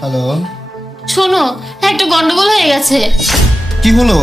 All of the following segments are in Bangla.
হ্যালো শোনো একটা গন্ডগোল হয়ে গেছে। কি হলো?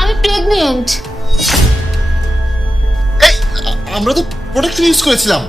আমি প্রেগনেন্ট আমরা তো প্রোটেক্টর ইউজ করেছিলাম।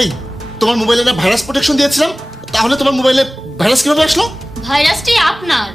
এই তোমার মোবাইলে না ভাইরাস প্রোটেকশন দিয়েছিলাম তাহলে তোমার মোবাইলে ভাইরাস কীভাবে আসলো? ভাইরাসটি আপনার।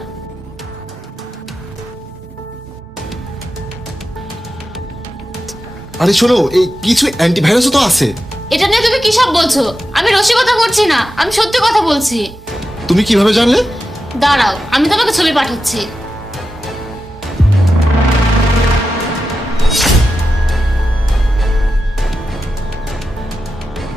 আরে শোনো এই কিছু অ্যান্টিভাইরাসও তো আছে। এটা নিয়ে তুমি কি সব বলছো? আমি রসিকতা করছি না আমি সত্যি কথা বলছি। তুমি কীভাবে জানলে? দাঁড়াও আমি তোমাকে ছবি পাঠাচ্ছি।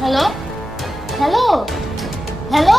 হ্যালো? হ্যালো? হ্যালো?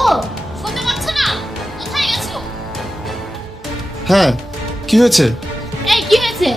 শুনতে পাচ্ছ না? কোথায় গেছো? হ্যাঁ কি হয়েছে? এই কি হয়েছে?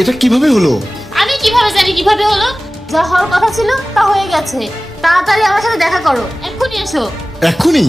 এটা কীভাবে হলো? আমি কীভাবে জানি কীভাবে হলো? যা হওয়ার কথা ছিল তা হয়ে গেছে। তাড়াতাড়ি আমার সাথে দেখা করো। এক্ষুনি এসো। এখনই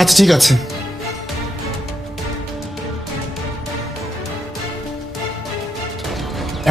আচ্ছা ঠিক আছে।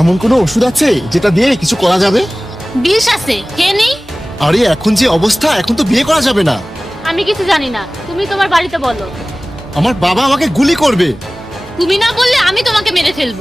এমন কোনো ওষুধ আছে যেটা দিয়ে কিছু করা যাবে? বিষ আছে। কে নেই? আরে এখন যে অবস্থা এখন তো বিয়ে করা যাবে না। আমি কিছু জানি না। তুমি তোমার বাড়িতে বলো। আমার বাবা আমাকে গুলি করবে। তুমি না বললে আমি তোমাকে মেরে ফেলব।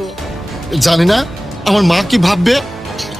জানি না আমার মা কি ভাববে?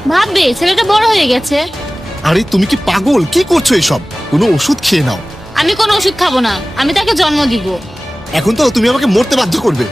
ভাববে ছেলেটা বড় হয়ে গেছে। আরে তুমি কি পাগল? কি করছ এসব? কোনো ওষুধ খেয়ে নাও। আমি কোনো ওষুধ খাব না। আমি তাকে জন্ম দিব। এখন তো তুমি আমাকে মরতে বাধ্য করবে।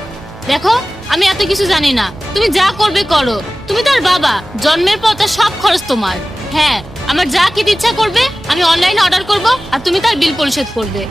দেখো আমি এত কিছু জানি না। তুমি যা করবে করো। তুমি তার বাবা। জন্মের পর তার সব খরচ তোমার। হ্যাঁ আমার যা খেতে ইচ্ছা করবে আমি অনলাইনে অর্ডার করব আর তুমি তার বিল পরিশোধ করবে।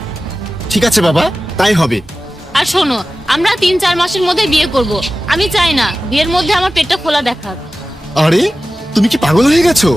ঠিক আছে বাবা তাই হবে। আর শোনো আমরা তিন চার মাসের মধ্যে বিয়ে করব। আমি চাই না বিয়ের মধ্যে আমার পেটটা খোলা দেখাক। আরে তুমি কি পাগল হয়ে গেছো?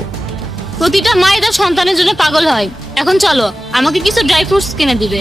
প্রতিটা মাই তার সন্তানের জন্য পাগল হয়। এখন চলো আমাকে কিছু ড্রাই ফ্রুটস কিনে দিবে।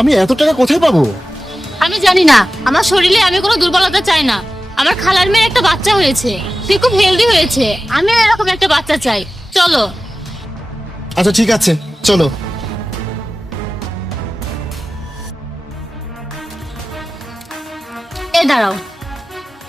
আমি এত টাকা কোথায় পাবো? আমি জানি না আমার শরীরে আমি কোনো দুর্বলতা চাই না। আমার খালার মেয়ের একটা বাচ্চা হয়েছে সে খুব হেলদি হয়েছে আমিও এরকম একটা বাচ্চা চাই। চলো। আচ্ছা ঠিক আছে চলো। এ দাঁড়াও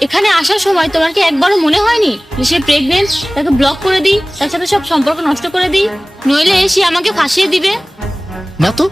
এখানে আসার সময় তোমার কি একবারও মনে হয়নি যে সে প্রেগনেন্ট তাকে ব্লক করে দিই তার সাথে সব সম্পর্ক নষ্ট করে দিই? নইলে সে আমাকে ফাঁসিয়ে দিবে। না তো।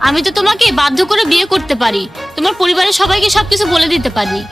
আমি তো তোমাকে বাধ্য করে বিয়ে করতে পারি। তোমার পরিবারের সবাইকে সবকিছু বলে দিতে পারি।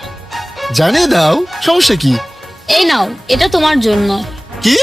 জানিয়ে দাও সমস্যা কি? এই নাও এটা তোমার জন্য। কি?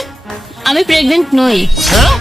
আমি প্রেগনেন্ট নই। হ্যাঁ?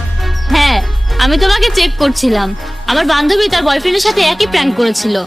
হ্যাঁ আমি তোমাকে চেক করছিলাম। আমার বান্ধবী তার বয়ফ্রেন্ডের সাথে একই প্র্যাঙ্ক করেছিল।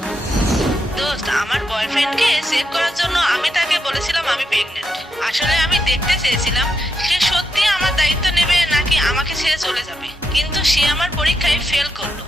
বয়ফ্রেন্ডকে সেভ করার জন্য আমি তাকে বলেছিলাম আমি প্রেগনেন্ট আসলে আমি দেখতে চেয়েছিলাম সে সত্যি আমার দায়িত্ব নেবে নাকি আমাকে ছেড়ে চলে যাবে। কিন্তু সে আমার পরীক্ষায় ফেল করল।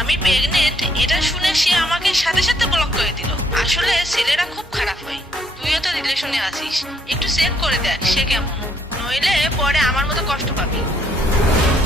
আমি প্রেগনেন্ট এটা শুনে সে আমাকে সাথে সাথে ব্লক করে দিল। আসলে ছেলেরা খুব খারাপ হয়। তুইও তো রিলেশনে আছিস। একটু চেক করে দেখ সে কেমন। নইলে পরে আমার মতো কষ্ট পাবি।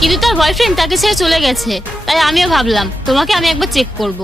কিন্তু তার বয়ফ্রেন্ড তাকে ছেড়ে চলে গেছে। তাই আমিও ভাবলাম তোমাকে আমি একবার চেক করব।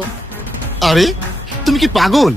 আরে তুমি কি পাগল?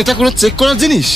এটা কোনো চেক করার জিনিস?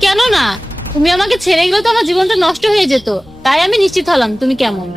কেন না? তুমি আমাকে ছেড়ে গেলে তো আমার জীবনটা নষ্ট হয়ে যেত। তাই আমি নিশ্চিত হলাম তুমি কেমন?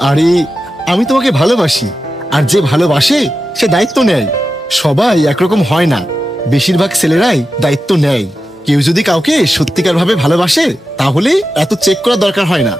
আরে আমি তোমাকে ভালোবাসি। আর যে ভালোবাসে সে দায়িত্ব নেয়। সবাই একরকম হয় না। বেশিরভাগ ছেলেরাই দায়িত্ব নেয়। কেউ যদি কাউকে সত্যিকার ভাবে ভালোবাসে তাহলে এত চেক করার দরকার হয় না।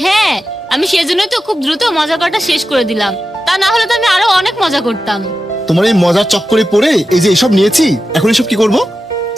হ্যাঁ আমি সেজন্যই তো খুব দ্রুত মজা করাটা শেষ করে দিলাম। তা না হলে তো আমি আরও অনেক মজা করতাম। তোমার এই মজার চক্করে পড়ে এই যে এসব নিয়েছি এখন এসব কি করব?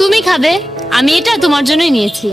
তুমি খাবে আমি এটা তোমার জন্যই নিয়েছি।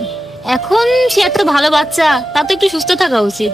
এখন সে এত ভালো বাচ্চা তা তো একটু সুস্থ থাকা উচিত।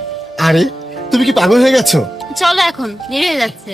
আরে তুমি কি পাগল হয়ে গেছো? চলো এখন দেরি হয়ে যাচ্ছে।